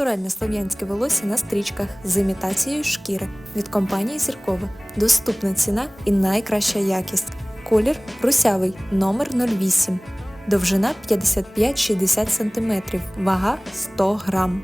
Натуральне слов'янське волосся на стрічках з імітацією шкіри від компанії Зіркова. Доступна ціна і найкраща якість. Колір русявий, номер 08. Довжина 55-60 см, вага 100 грам.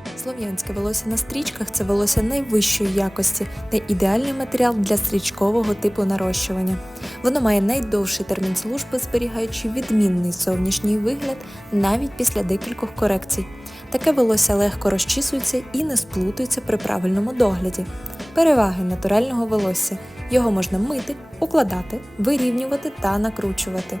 Слов'янське волосся на стрічках це волосся найвищої якості та ідеальний матеріал для стрічкового типу нарощування. Воно має найдовший термін служби, зберігаючи відмінний зовнішній вигляд навіть після декількох корекцій. Таке волосся легко розчісується і не сплутується при правильному догляді. Переваги натурального волосся. Його можна мити, укладати, вирівнювати та накручувати.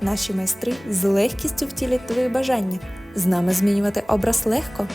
Наші майстри з легкістю втілять твої бажання. З нами змінювати образ легко.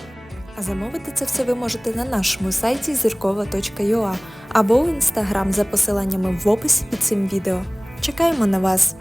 А замовити це все ви можете на нашому сайті зіркова.ua або в інстаграм за посиланнями в описі під цим відео. Чекаємо на вас!